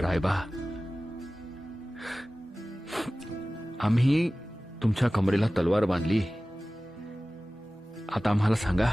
रायबा आम्ही तुमच्या कमरेला तलवार बांधली. आता आम्हाला सांगा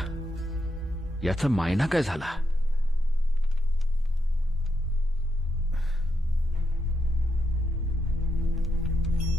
याचा मायना काय झाला?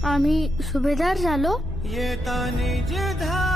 आम्ही सुभेदार झालो. येता निज धामी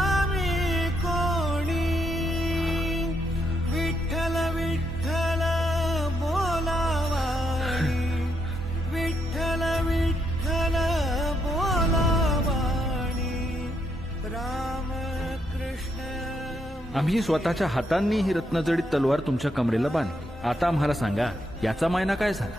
आम्ही स्वतःच्या हातांनी ही रत्नजडीत तलवार तुमच्या कमरेला बांधली. आता आम्हाला सांगा याचा मायना काय झाला?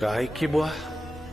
काय की बुवा?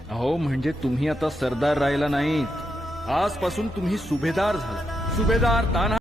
अहो म्हणजे तुम्ही आता सरदार राहिला नाहीत. आजपासून तुम्ही सुभेदार झाला. सुभेदार ताना